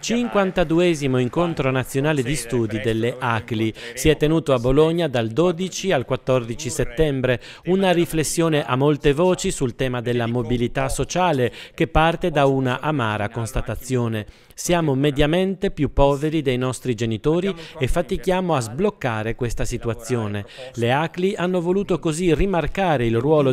52esimo incontro nazionale di studi delle ACLI. Si è tenuto a Bologna dal 12 al 14 settembre. Una riflessione a molte voci sul tema della mobilità sociale che parte da una amara constatazione. Siamo mediamente più poveri dei nostri genitori e fatichiamo a sbloccare questa situazione. Le ACLI hanno voluto così rimarcare il ruolo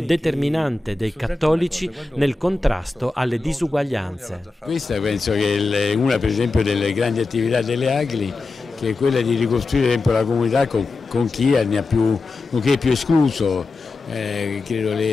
determinante dei cattolici nel contrasto alle disuguaglianze. Questa penso che è una per esempio delle grandi attività delle ACLI che è quella di ricostruire la comunità con, con chi, più, con chi è più escluso, eh,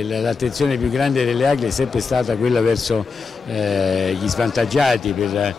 l'attenzione più grande delle Agli è sempre stata quella verso eh, gli svantaggiati per,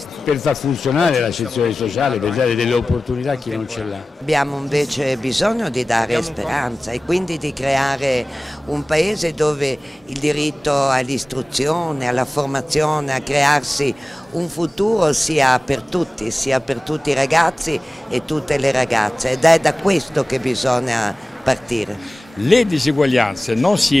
per, far funzionare l'ascensione sociale, per dare delle opportunità a chi non ce l'ha. Abbiamo invece bisogno di dare speranza e quindi di creare un paese dove il diritto all'istruzione, alla formazione, a crearsi un futuro sia per tutti, sia per tutti i ragazzi e tutte le ragazze. Ed è da questo che bisogna partire. Le diseguaglianze non si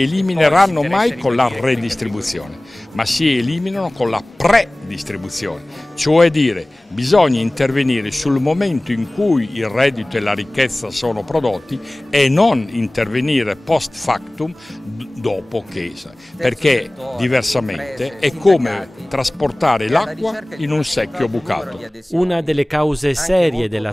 elimineranno mai con la redistribuzione, ma si eliminano con la predistribuzione, cioè dire bisogna intervenire sul momento in cui il reddito e la ricchezza sono prodotti e non intervenire post factum dopo che, perché diversamente è come trasportare l'acqua in un secchio bucato. Una delle cause serie della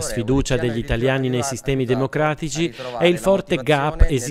sfiducia degli italiani nei sistemi democratici è il forte gap esistente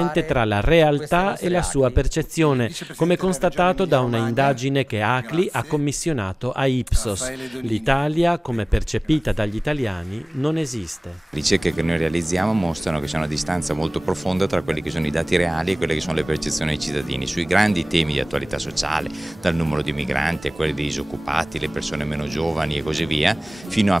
tra la realtà e la sua percezione, come constatato da una indagine che ACLI ha commissionato a Ipsos. L'Italia, come percepita dagli italiani, non esiste. Le ricerche che noi realizziamo mostrano che c'è una distanza molto profonda tra quelli che sono i dati reali e quelle che sono le percezioni dei cittadini sui grandi temi di attualità sociale, dal numero di migranti a quelli dei disoccupati, le persone meno giovani e così via, fino a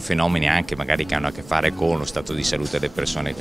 fenomeni anche magari che hanno a che fare con lo stato di salute delle persone.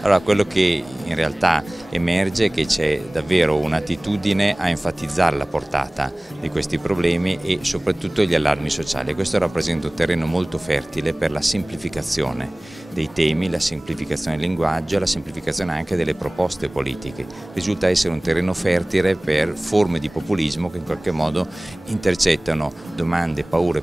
Allora quello che in realtà emerge che c'è davvero un'attitudine a enfatizzare la portata di questi problemi e soprattutto gli allarmi sociali. Questo rappresenta un terreno molto fertile per la semplificazione dei temi, la semplificazione del linguaggio e la semplificazione anche delle proposte politiche. Risulta essere un terreno fertile per forme di populismo che in qualche modo intercettano domande, paure e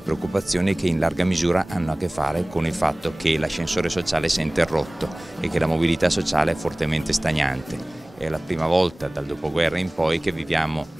preoccupazioni che in larga misura hanno a che fare con il fatto che l'ascensore sociale si è interrotto e che la mobilità sociale è fortemente stagnante. È la prima volta dal dopoguerra in poi che viviamo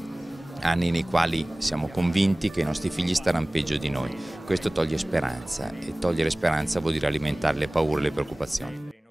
anni nei quali siamo convinti che i nostri figli staranno peggio di noi. Questo toglie speranza e togliere speranza vuol dire alimentare le paure e le preoccupazioni.